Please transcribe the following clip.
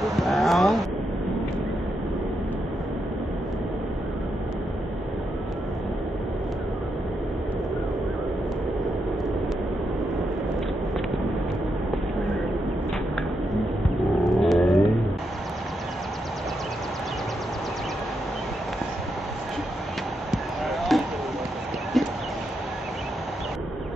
Wow.